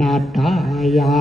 นาทายา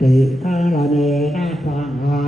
ติกาลเนนะสังหา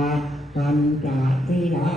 ปัญจทิลา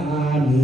นิ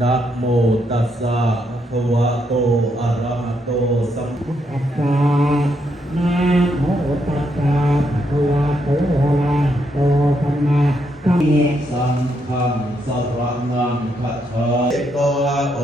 นะโมตัสสะภะคะวะโตอะระหะโตสัมตัสสะนะโมตัสสะภะคะวะโตอะระหะโตสัมมาสัมพุทธัสสะสังฆังสรนังคัจฉามิโกโอ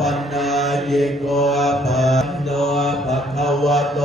ปัญญาเยโกปันโนภะคะ วะโต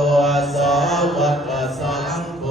สาวกสังโฆ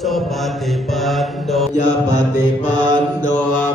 สุปฏิปันโนยะปฏิปันโน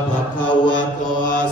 ภะคะวะโต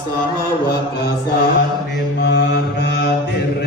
สาวกสังนิมาราติเร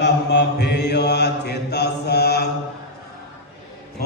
กัมมะเพโยจิตตสสะ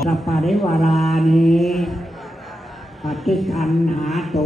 สัปปะริวารานิปฏิคันหาโต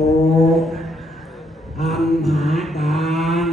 อัมหาตัง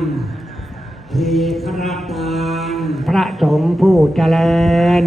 ทีครตังพระสงฆ์ผู้เจริญ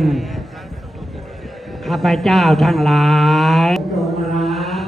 ข้าพเจ้าทั้งหลายจงรับ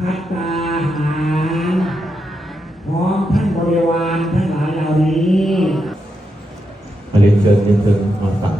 พัตตาหารพร้อมท่านบริวารทั้งหลายเหล่านี้มาเรียนเชิญเรียนเชิญมาตัด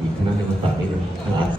อีกคณะหนึงมาตัดนิดหนึงข้างหลัง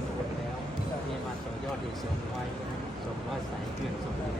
มีมาต่อยอดอีกสองร้อยสองร้อยสายเกลื่อนสองร้อย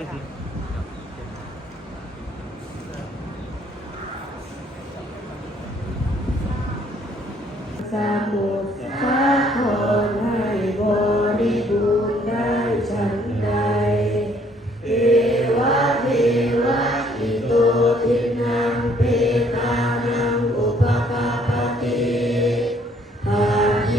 นี่ก็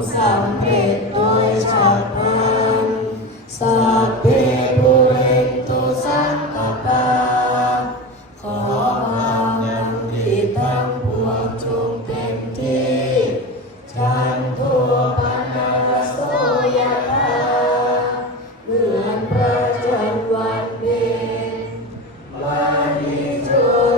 จง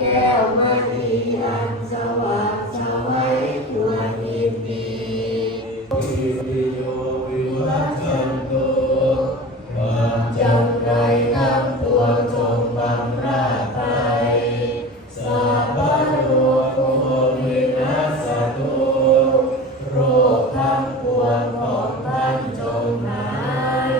แก้วมณีอันสว่าง